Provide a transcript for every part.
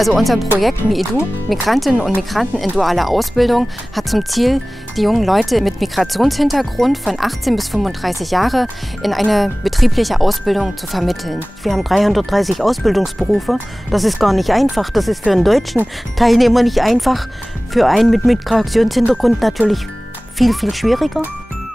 Also unser Projekt MiEdu, Migrantinnen und Migranten in dualer Ausbildung, hat zum Ziel, die jungen Leute mit Migrationshintergrund von 18 bis 35 Jahre in eine betriebliche Ausbildung zu vermitteln. Wir haben 330 Ausbildungsberufe. Das ist gar nicht einfach. Das ist für einen deutschen Teilnehmer nicht einfach. Für einen mit Migrationshintergrund natürlich viel, viel schwieriger.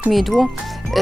MIEDU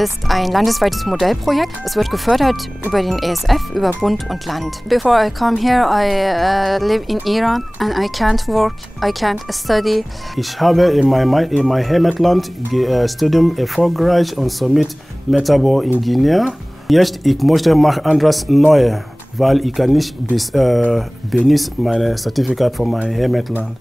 ist ein landesweites Modellprojekt. Es wird gefördert über den ESF, über Bund und Land. Before I come here, I uh, live in Iran and I can't work, I can't study. Ich habe in meinem in mein Heimatland uh, Studium erfolgreich und somit Metabauingenieur. Jetzt ich möchte machen anderes Neues, weil ich kann nicht bis äh, benutzen meine Zertifikat von meinem Heimatland.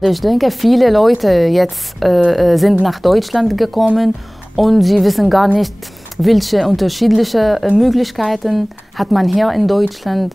Ich denke, viele Leute jetzt äh, sind nach Deutschland gekommen und sie wissen gar nicht, welche unterschiedliche äh, Möglichkeiten hat man hier in Deutschland.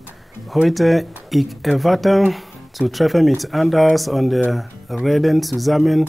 Heute ich erwarte zu treffen mit anders und äh, reden zusammen,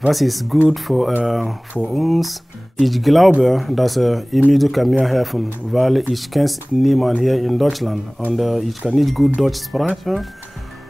was ist gut für, äh, für uns. Ich glaube, dass äh, Imidu kann mir helfen, weil ich kenne niemanden hier in Deutschland und äh, ich kann nicht gut Deutsch sprechen.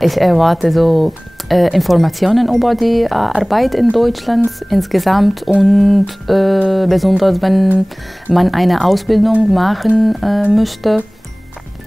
Ich erwarte so äh, Informationen über die äh, Arbeit in Deutschland insgesamt und äh, besonders wenn man eine Ausbildung machen äh, möchte,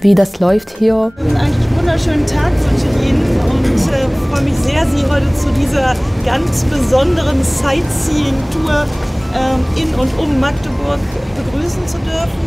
wie das läuft hier. Einen wunderschönen Tag wünsche ich Ihnen und äh, freue mich sehr, Sie heute zu dieser ganz besonderen Sightseeing-Tour ähm, in und um Magdeburg begrüßen zu dürfen.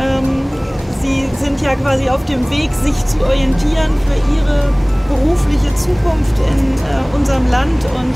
Ähm, Sie sind ja quasi auf dem Weg, sich zu orientieren für Ihre berufliche Zukunft in äh, unserem Land. Und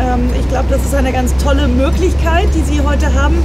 ähm, ich glaube, das ist eine ganz tolle Möglichkeit, die Sie heute haben.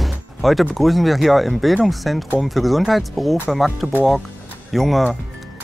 Heute begrüßen wir hier im Bildungszentrum für Gesundheitsberufe Magdeburg junge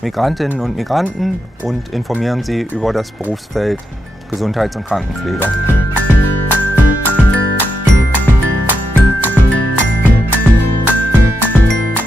Migrantinnen und Migranten und informieren sie über das Berufsfeld Gesundheits- und Krankenpfleger.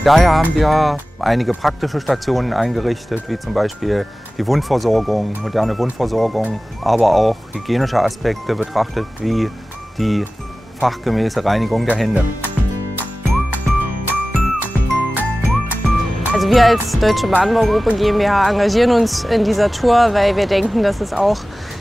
Daher haben wir einige praktische Stationen eingerichtet, wie zum Beispiel die Wundversorgung, moderne Wundversorgung, aber auch hygienische Aspekte betrachtet, wie die fachgemäße Reinigung der Hände. Also wir als Deutsche Bahnbaugruppe GmbH engagieren uns in dieser Tour, weil wir denken, dass es auch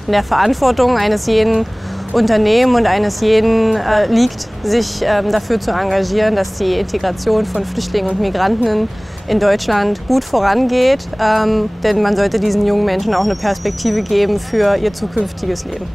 in der Verantwortung eines jeden Unternehmen und eines jeden äh, liegt, sich ähm, dafür zu engagieren, dass die Integration von Flüchtlingen und Migranten in Deutschland gut vorangeht. Ähm, denn man sollte diesen jungen Menschen auch eine Perspektive geben für ihr zukünftiges Leben.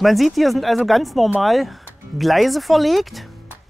Man sieht, hier sind also ganz normal Gleise verlegt,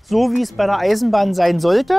so wie es bei der Eisenbahn sein sollte.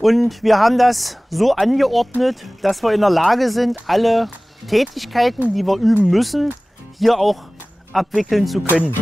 Und wir haben das so angeordnet, dass wir in der Lage sind, alle Tätigkeiten, die wir üben müssen, hier auch abwickeln zu können.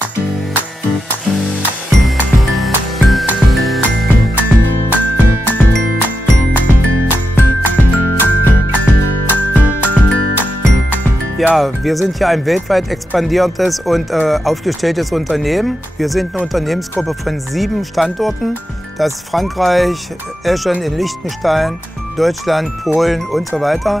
Ja, wir sind hier ein weltweit expandierendes und äh, aufgestelltes Unternehmen. Wir sind eine Unternehmensgruppe von sieben Standorten. Das ist Frankreich, Eschen in Liechtenstein, Deutschland, Polen und so weiter.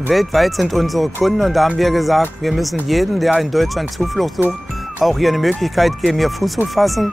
Weltweit sind unsere Kunden und da haben wir gesagt, wir müssen jedem, der in Deutschland Zuflucht sucht, auch hier eine Möglichkeit geben, hier Fuß zu fassen.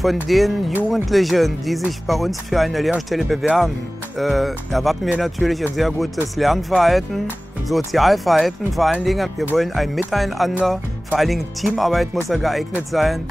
Von den Jugendlichen, die sich bei uns für eine Lehrstelle bewerben, äh, erwarten wir natürlich ein sehr gutes Lernverhalten, Sozialverhalten vor allen Dingen. Wir wollen ein Miteinander, vor allen Dingen Teamarbeit muss ja geeignet sein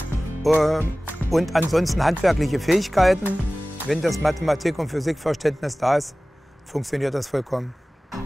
äh, und ansonsten handwerkliche Fähigkeiten. Wenn das Mathematik- und Physikverständnis da ist, funktioniert das vollkommen.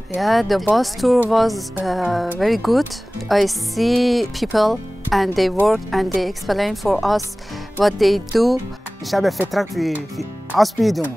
Yeah, the bus tour was uh, very good. I see people and they work and they explain for us what they do. Ich habe Vertrag für, für Ausbildung.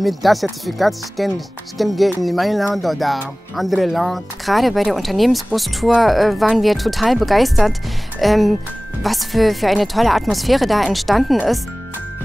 Mit das Zertifikat ich kann, ich kann gehen in mein Land oder andere Land. Gerade bei der Unternehmensbustour äh, waren wir total begeistert, ähm, was für, für eine tolle Atmosphäre da entstanden ist.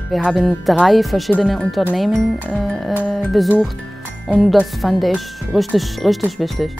Wir haben drei verschiedene Unternehmen äh, besucht und das fand ich richtig, richtig wichtig.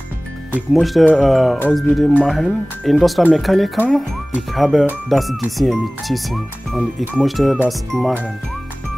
Ich möchte äh, Ausbildung machen, Industriemechaniker. Ich habe das gesehen mit Thyssen und ich möchte das machen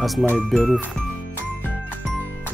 als mein Beruf.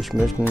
Ich möchte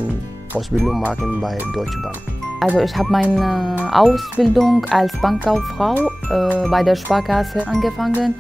Ausbildung machen bei Deutsche Bank. Also ich habe meine Ausbildung als Bankkauffrau äh, bei der Sparkasse angefangen.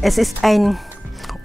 Es ist ein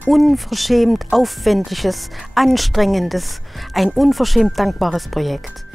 unverschämt aufwendiges, anstrengendes, ein unverschämt dankbares Projekt.